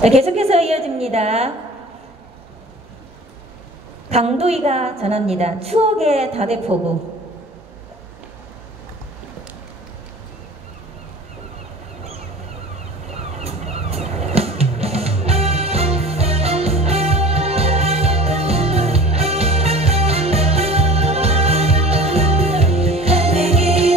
계속해서 이어집니다. 강도희가 전합니다. 추억의 다대포구.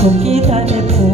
時食ね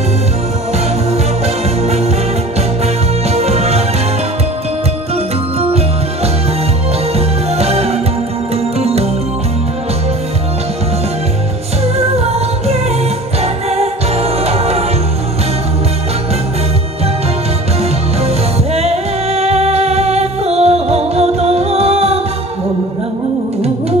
oh, oh, oh, oh.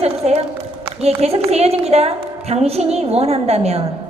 외쳐주세요. 예, 계속해서 이어집니다. 당신이 원한다면.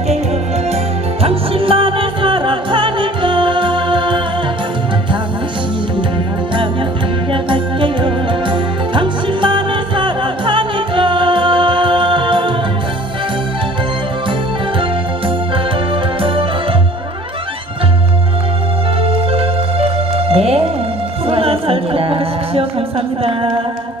감사합니다.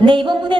네, 이번 분에